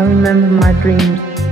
I remember my dreams.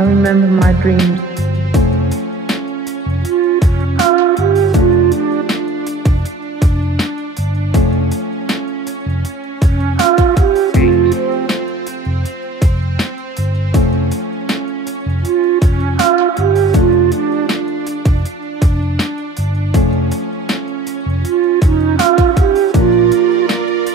I remember my dreams.